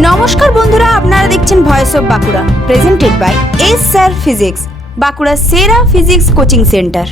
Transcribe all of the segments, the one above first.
নমস্কার বন্ধুরা, আপনারা দেখছেন voice of Bankura presented by S sir physics Bankura সেরা ফিজিক্স কোচিং সেন্টার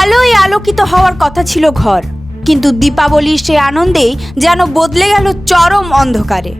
আলোয় আলোকিত হওয়ার কথা ছিল ঘর, কিন্তু দীপাবলির সে আনন্দেই যেন বদলে গেল চরম অন্ধকারে।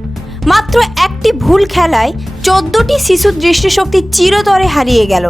মাত্র একটি ভুল খেলায় চোদ্দটি শিশুর দৃষ্টিশক্তি চিরতরে হারিয়ে গেল,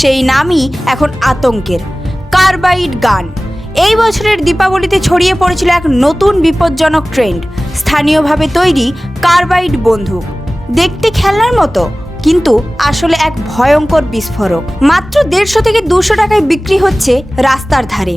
সেই নামই এখন আতঙ্কের, কার্বাইড গান। এই বছরের দীপাবলিতে ছড়িয়ে পড়েছিল এক নতুন বিপজ্জনক ট্রেন্ড স্থানীয়ভাবে তৈরি কার্বাইড বন্দুক। দেখতে খেলনার মতো, কিন্তু আসলে এক ভয়ঙ্কর বিস্ফোরক। মাত্র দেড়শো থেকে দুশো টাকায় বিক্রি হচ্ছে রাস্তার ধারে।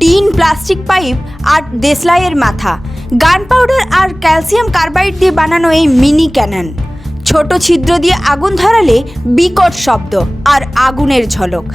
টিন, প্লাস্টিক পাইপ আর দেশলাইয়ের মাথা। গান পাউডার আর ক্যালসিয়াম কার্বাইড দিয়ে বানানো এই মিনি ক্যানন। ছোট ছিদ্র দিয়ে আগুন ধরালে বিকট শব্দ আর আগুনের ঝলক।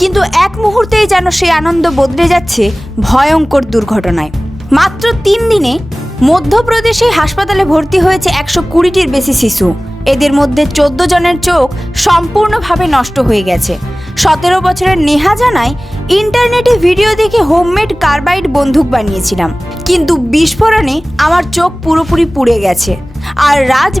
কিন্তু এক মুহূর্তেই যেন সেই আনন্দ বদলে যাচ্ছে ভয়ঙ্কর দুর্ঘটনায়। মাত্র তিন দিনে মধ্যপ্রদেশে হাসপাতালে ভর্তি হয়েছে একশো কুড়িটির বেশি শিশু। এদের মধ্যে চোদ্দ জনের চোখ সম্পূর্ণভাবে নষ্ট হয়ে গেছে। সতেরো বছরের নেহা জানায়, ইন্টারনেটে ভিডিও দেখে হোমমেড কার্বাইড বন্দুক বানিয়েছিলাম। কিন্তু বিস্ফোরণে আমার চোখ পুরোপুরি পুড়ে গেছে। আর রাজ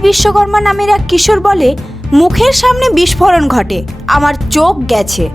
বিশ্বকর্মা নামের এক কিশোর বলে, মুখের সামনে বিস্ফোরণ ঘটে, আমার চোখ গেছে।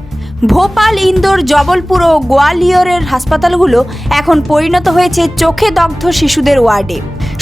ভোপাল, ইন্দোর, জবলপুর ও গোয়ালিয়রের হাসপাতালগুলো এখন পরিণত হয়েছে চোখে দগ্ধ শিশুদের ওয়ার্ডে।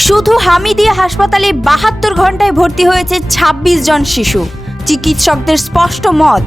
শুধু হামিদিয়া হাসপাতালে বাহাত্তর ঘন্টায় ভর্তি হয়েছে ২৬ জন শিশু। চিকিৎসকদের স্পষ্ট মত,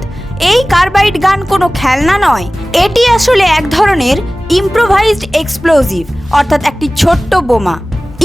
এই কার্বাইড গান কোনো খেলনা নয়, এটি আসলে এক ধরনের ইম্প্রোভাইজড এক্সপ্লোজিভ অর্থাৎ একটি ছোট্ট বোমা।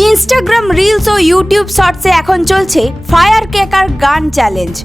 ইনস্টাগ্রাম রিলস ও ইউটিউব শর্টসে এখন চলছে ফায়ার কেকার গান চ্যালেঞ্জ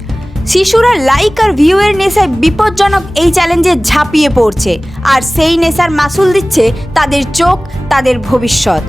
শিশুরা লাইক আর ভিউয়ের নেশায় বিপজ্জনক এই চ্যালেঞ্জে ঝাঁপিয়ে পড়ছে। আর সেই নেশার মাসুল দিচ্ছে তাদের চোখ, তাদের ভবিষ্যৎ।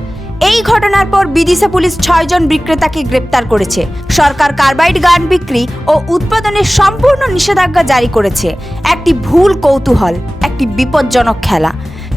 এই ঘটনার পর বিদিশা পুলিশ ছয়জন বিক্রেতাকে গ্রেপ্তার করেছে। সরকার কার্বাইড গান বিক্রি ও উৎপাদনের সম্পূর্ণ নিষেধাজ্ঞা জারি করেছে। একটি ভুল কৌতূহল, একটি বিপজ্জনক খেলা।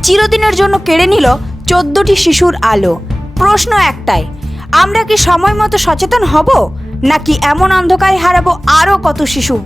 চিরদিনের জন্য কেড়ে নিল চোদ্দটি শিশুর আলো। প্রশ্ন একটাই, আমরা কি সময় মতো সচেতন হব? নাকি এমন অন্ধকারে হারাবো আরও কত শিশু?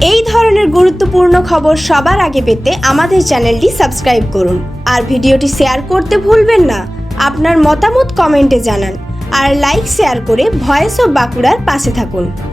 এই ধরনের গুরুত্বপূর্ণ খবর সবার আগে পেতে আমাদের চ্যানেলটি সাবস্ক্রাইব করুন। আর ভিডিওটি শেয়ার করতে ভুলবেন না। আপনার মতামত কমেন্টে জানান। আর লাইক শেয়ার করে ভয়েস অফ বাঁকুড়ার পাশে থাকুন।